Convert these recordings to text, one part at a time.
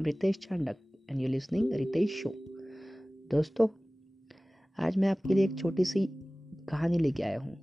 I'm Ritesh Chandak and you're listening Ritesh Show. दोस्तों, आज मैं आपके लिए एक छोटी सी कहानी लेके आया हूँ।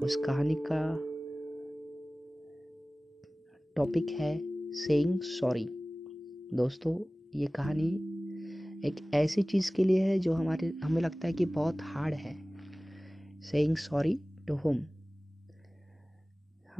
उस कहानी का टॉपिक है सेइंग सॉरी दोस्तों, ये कहानी एक ऐसी चीज़ के लिए है जो हमारे, हमें लगता है कि बहुत हार्ड है। सेइंग सॉरी टू होम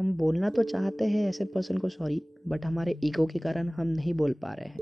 हम बोलना तो चाहते हैं ऐसे पर्सन को सॉरी बट हमारे ईगो के कारण हम नहीं बोल पा रहे हैं।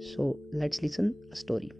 सो लेट्स लिसन स्टोरी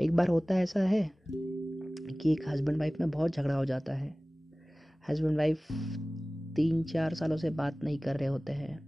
एक बार होता ऐसा है कि एक हस्बैंड वाइफ में बहुत झगड़ा हो जाता है। हस्बैंड वाइफ तीन चार सालों से बात नहीं कर रहे होते हैं।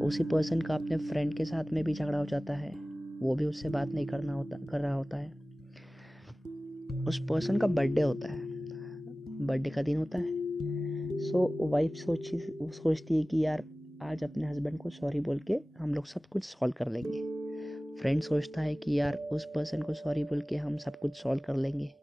उसी पर्सन का अपने फ्रेंड के साथ में भी झगड़ा हो जाता है। वो भी उससे बात नहीं करना होता, कर रहा होता है। उस पर्सन का बर्थडे होता है। बर्थडे का दिन होता है। सो वाइफ सोची, सोचती है कि यार, आज अपने हस्बैंड को सॉरी बोल के हम लोग सब कुछ सॉल्व कर लेंगे। फ्रेंड सोचता है कि यार, उस पर्सन को सॉरी बोल के हम सब कुछ सॉल्व कर लेंगे।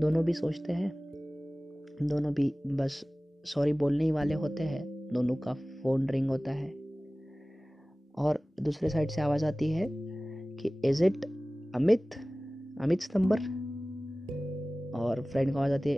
दोनों भी सोचते हैं। दोनों भी बस सॉरी बोलने ही वाले होते हैं। दोनों का फ़ोन रिंग होता है। और दूसरे साइड से आवाज़ आती है कि is it Amit Amit number और फ्रेंड को आवाज़ आती है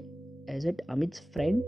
as it Amit friend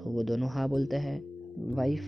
so वो दोनों हाँ बोलते हैं। वाइफ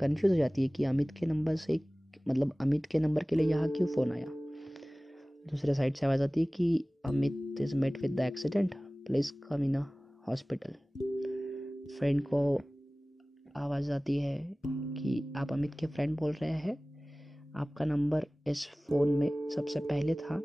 कंफ्यूज हो जाती है कि अमित के नंबर से मतलब अमित के नंबर के लिए यहाँ क्यों फ़ोन आया? दूसरे साइड से आवाज़ आती है कि Amit is met with the accident please come in hospital friend को आवाज़ आती है कि आप अमित के फ्रेंड बोल रहे हैं। आपका नंबर इस फ़ोन में सबसे पहले था।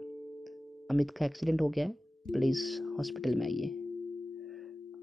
अमित का एक्सीडेंट हो गया है प्लीज़ हॉस्पिटल में आइए।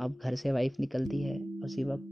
अब घर से वाइफ निकलती है उसी वक्त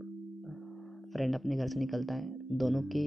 फ्रेंड अपने घर से निकलता है। दोनों के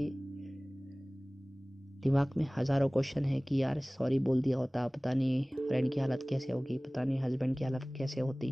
दिमाग में हज़ारों क्वेश्चन है कि यार सॉरी बोल दिया होता, पता नहीं फ्रेंड की हालत कैसे होगी, पता नहीं हस्बैंड की हालत कैसे होती,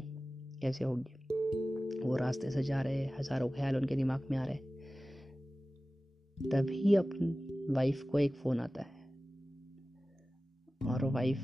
कैसे होगी। वो रास्ते से जा रहे हज़ारों ख्याल उनके दिमाग में आ रहे तभी अपनी वाइफ को एक फ़ोन आता है। और वाइफ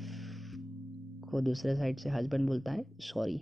को दूसरे साइड से हस्बैंड बोलता है सॉरी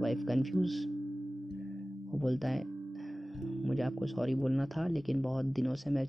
वाइफ कंफ्यूज वो बोलता है, मुझे आपको सॉरी बोलना था, लेकिन बहुत दिनों से मैं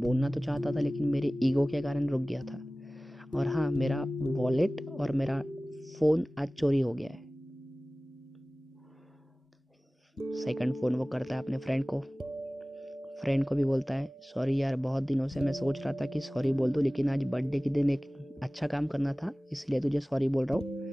बोलना तो चाहता था, लेकिन मेरे ईगो के कारण रुक गया था। और हाँ मेरा वॉलेट और मेरा फ़ोन आज चोरी हो गया है। सेकंड फ़ोन वो करता है अपने फ्रेंड को। फ्रेंड को भी बोलता है सॉरी यार, बहुत दिनों से मैं सोच रहा था कि सॉरी बोल दूँ, लेकिन आज बर्थडे के दिन एक अच्छा काम करना था, इसलिए तुझे सॉरी बोल रहा हूँ।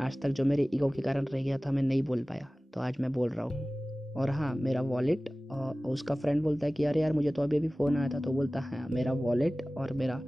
आज तक जो मेरे ईगो के कारण रह गया था, मैं नहीं बोल पाया। तो आज मैं बोल रहा हूँ। और हाँ मेरा वॉलेट और उसका फ्रेंड बोलता है कि, अरे यार, मुझे तो अभी अभी फ़ोन आया था। तो बोलता, है हाँ मेरा वॉलेट और मेरा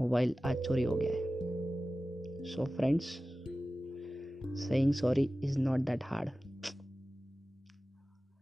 मोबाइल आज चोरी हो गया है। So friends saying sorry is not that hard